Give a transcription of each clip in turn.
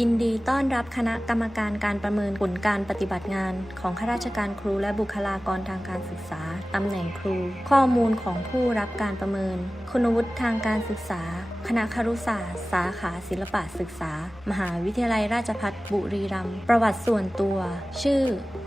ยินดีต้อนรับคณะกรรมการการประเมินผลการปฏิบัติงาน ของข้าราชการครูและบุคลากรทางการศึกษา ตำแหน่งครู ข้อมูลของผู้รับการประเมิน คุณวุฒิทางการศึกษา คณะครุศาสตร์ สาขาศิลปะศึกษา มหาวิทยาลัยราชภัฏบุรีรัมย์ ประวัติส่วนตัว ชื่อ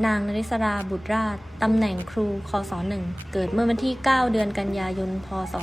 นางนริศราบุตรราช ตำแหน่งครู คศ1เกิดเมื่อวันที่ 9 เดือนกันยายน พศ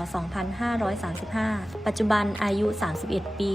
2535 ปัจจุบันอายุ 31 ปี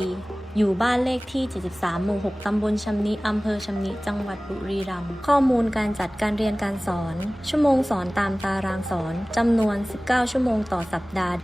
อยู่บ้านเลขที่ 73หมู่ 6 ตำบลชำนิอำเภอชำนิจังหวัดบุรีรัมย์ข้อมูลการจัดการเรียนการสอน ชั่วโมงสอนตามตารางสอนจำนวน 19 ชั่วโมงต่อสัปดาห์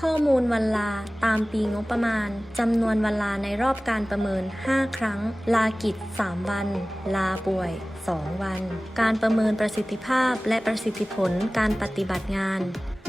ข้อมูลวันลาตามปีงบประมาณ จำนวนวันลาในรอบการประเมิน 5 ครั้ง ลากิจ 3 วัน ลาป่วย 2 วัน การประเมินประสิทธิภาพและประสิทธิผลการปฏิบัติงาน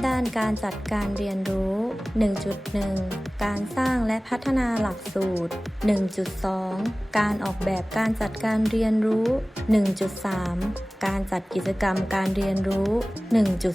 ด้านการจัดการเรียนรู้ 1.1 การสร้างและพัฒนาหลักสูตร 1.2 การออกแบบการจัดการเรียนรู้ 1.3 การจัดกิจกรรมการเรียนรู้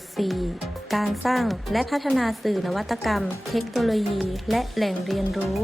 1.4 การสร้างและพัฒนาสื่อนวัตกรรม เทคโนโลยี และแหล่งเรียนรู้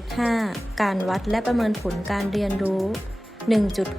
1.5 การวัดและประเมินผลการเรียนรู้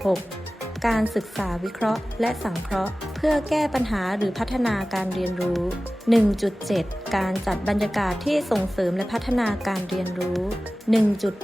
1.6 การศึกษาวิเคราะห์ และสังเคราะห์ พื่อแก้ปัญหาหรือพัฒนาการเรียนรู้ 1.7 การจัดบรรยากาศที่ส่งเสริมและพัฒนาการเรียนรู้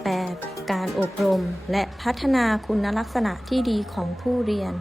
1.8 การอบรม และพัฒนาคุณลักษณะที่ดีของผู้เรียน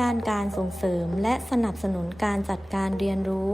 ด้านการส่งเสริมและสนับสนุนการจัดการเรียนรู้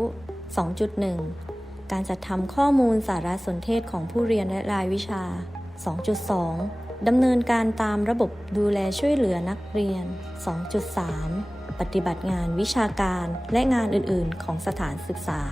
2.1 การจัดทำข้อมูลสารสนเทศของผู้เรียนและรายวิชา 2.2ดำเนินการตามระบบดูแลช่วยเหลือนักเรียน 2.3 ปฏิบัติงานวิชาการและงานอื่น ๆ ของสถานศึกษา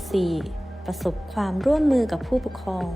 2.4 ประสบความร่วมมือกับผู้ปกครอง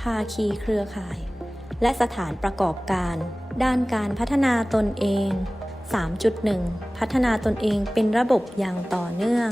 ภาคีเครือข่าย และสถานประกอบการ ด้านการพัฒนาตนเอง 3.1 พัฒนาตนเองเป็นระบบอย่างต่อเนื่อง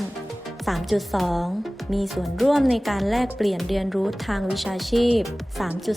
3.2 มีส่วนร่วมในการแลกเปลี่ยนเรียนรู้ทางวิชาชีพ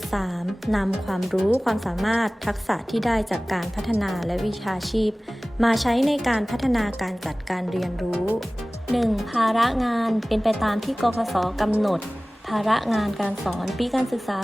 3.3 นำความรู้ความสามารถทักษะที่ได้จากการพัฒนาและวิชาชีพ มาใช้ในการพัฒนาการจัดการเรียนรู้ 1. ภาระงานเป็นไปตามที่กคสกำหนดาระงานการสอนปีการศึกษา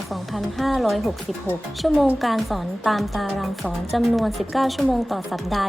2566 ชั่วโมงการสอนตามตารางสอนจำนวน 19 ชั่วโมงต่อสัปดาห์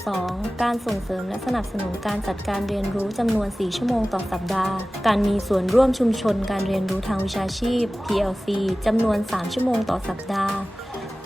1.2 การส่งเสริมและสนับสนุนการจัดการเรียนรู้จำนวน 4 ชั่วโมงต่อสัปดาห์ การมีส่วนร่วมชุมชนการเรียนรู้ทางวิชาชีพ PLC จำนวน 3 ชั่วโมงต่อสัปดาห์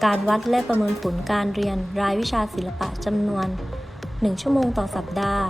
การวัดและประเมินผลการเรียนรายวิชาศิลปะจำนวน 1 ชั่วโมงต่อสัปดาห์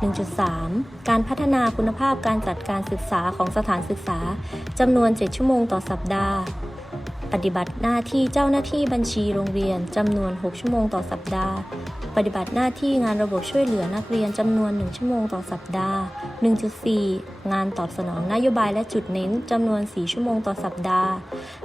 1.3 การพัฒนาคุณภาพการจัดการศึกษาของสถานศึกษาจำนวน 7 ชั่วโมงต่อสัปดาห์ ปฏิบัติหน้าที่เจ้าหน้าที่บัญชีโรงเรียนจำนวน 6 ชั่วโมงต่อสัปดาห์ ปฏิบัติหน้าที่งานระบบช่วยเหลือนักเรียนจำนวน 1 ชั่วโมงต่อสัปดาห์ 1.4 งานตอบสนองนโยบายและจุดเน้นจำนวน 4 ชั่วโมงต่อสัปดาห์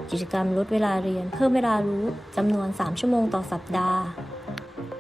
กิจกรรมลดเวลาเรียน เพิ่มเวลารู้จำนวน 3 ชั่วโมงต่อสัปดาห์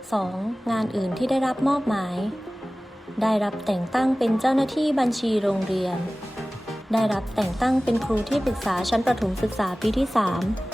2. งานอื่นที่ได้รับมอบหมาย ได้รับแต่งตั้งเป็นเจ้าหน้าที่บัญชีโรงเรียน ได้รับแต่งตั้งเป็นครูที่ปรึกษาชั้นประถมศึกษาปีที่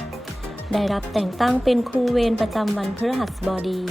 3 ได้รับแต่งตั้งเป็นครูเวรประจำวันพฤหัสบดี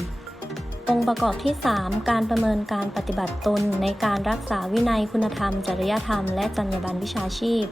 องค์ประกอบที่ 3 การประเมินการปฏิบัติตนในการรักษาวินัยคุณธรรม จริยธรรม และจรรยาบรรณวิชาชีพ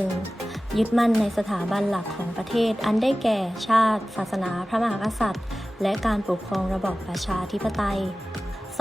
1. ยึดมั่นในสถาบันหลักของประเทศ อันได้แก่ชาติ ศาสนา พระมหากษัตริย์ และการปกครองระบอบประชาธิปไตย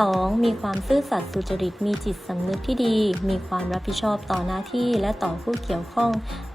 2. มีความซื่อสัตย์สุจริต มีจิตสำนึกที่ดี มีความรับผิดชอบต่อหน้าที่และต่อผู้เกี่ยวข้อง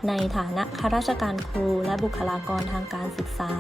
ในฐานะข้าราชการครู และบุคลากรทางการศึกษา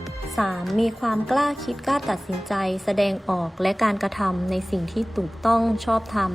3. มีความกล้าคิดกล้าตัดสินใจ แสดงออกและการกระทำในสิ่งที่ถูกต้องชอบธรรม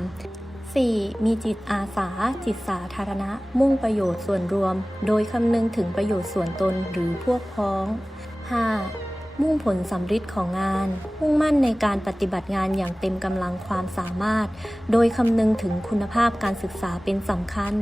4. มีจิตอาสา จิตสาธารณะ มุ่งประโยชน์ส่วนรวม โดยคำนึงถึงประโยชน์ส่วนตนหรือพวกพ้อง 5. มุ่งผลสำฤทธิ์ของงาน มุ่งมั่นในการปฏิบัติงานอย่างเต็มกำลังความสามารถ โดยคำนึงถึงคุณภาพการศึกษาเป็นสำคัญ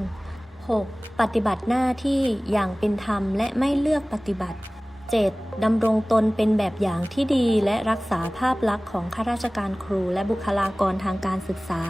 6. ปฏิบัติหน้าที่อย่างเป็นธรรมและไม่เลือกปฏิบัติ 7. ดำรงตนเป็นแบบอย่างที่ดีและรักษาภาพลักษณ์ของข้าราชการครูและบุคลากรทางการศึกษา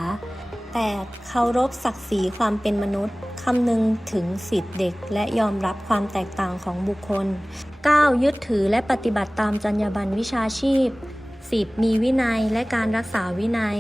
8. เคารพศักดิ์ศรีความเป็นมนุษย์ คำนึงถึงสิทธิเด็ก และยอมรับความแตกต่างของบุคคล 9. ยึดถือและปฏิบัติตามจรรยาบรรณวิชาชีพ 10. มีวินัยและการรักษาวินัย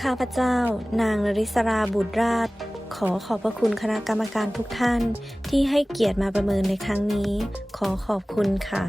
ข้าพเจ้า นางริศราบุตรราช ขอขอบพระคุณคณะกรรมการทุกท่าน ที่ให้เกียรติมาประเมินในครั้งนี้ ขอขอบคุณค่ะ